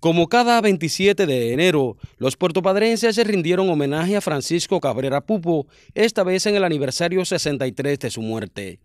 Como cada 27 de enero, los puertopadrenses se rindieron homenaje a Francisco Cabrera Pupo, esta vez en el aniversario 63 de su muerte.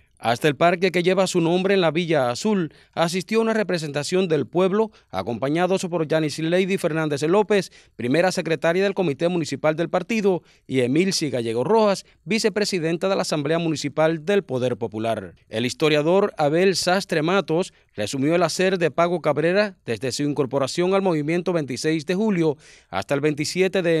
Hasta el parque que lleva su nombre en la Villa Azul asistió una representación del pueblo, acompañados por Yanis Lady Fernández López, primera secretaria del Comité Municipal del partido, y Emilci Gallego Rojas, vicepresidenta de la Asamblea Municipal del Poder Popular. El historiador Abel Sastre Matos resumió el hacer de Pago Cabrera desde su incorporación al movimiento 26 de julio hasta el 27 de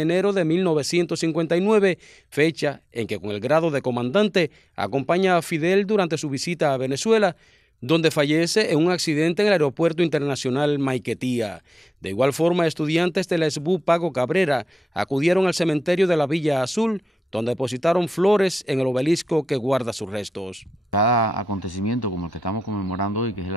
enero de 1959, fecha en que con el grado de comandante acompaña a Fidel durante su visita a Venezuela, donde fallece en un accidente en el Aeropuerto Internacional Maiquetía. De igual forma, estudiantes de la SBU Pago Cabrera acudieron al cementerio de la Villa Azul, donde depositaron flores en el obelisco que guarda sus restos. Cada acontecimiento como el que estamos conmemorando hoy, que es el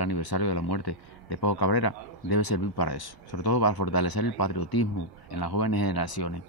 aniversario de la muerte de Pago Cabrera, debe servir para eso, sobre todo para fortalecer el patriotismo en las jóvenes generaciones.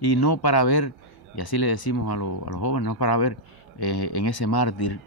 Y no para ver, y así le decimos a, los jóvenes, no para ver eh, en ese mártir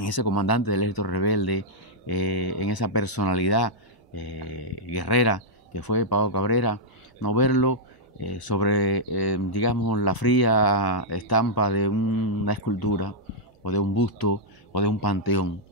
en ese comandante del ejército rebelde, eh, en esa personalidad eh, guerrera que fue Pablo Cabrera, no verlo eh, sobre, digamos, la fría estampa de una escultura o de un busto o de un panteón,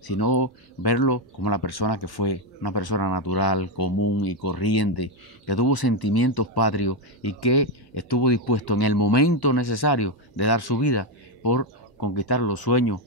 sino verlo como la persona que fue, una persona natural, común y corriente, que tuvo sentimientos patrios y que estuvo dispuesto en el momento necesario de dar su vida por conquistar los sueños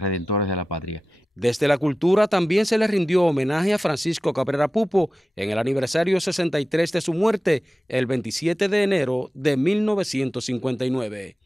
redentores de la patria. Desde la cultura también se le rindió homenaje a Francisco Cabrera Pupo en el aniversario 63 de su muerte, el 27 de enero de 1959.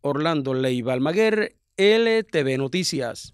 Orlando Leiva Almaguer, LTV Noticias.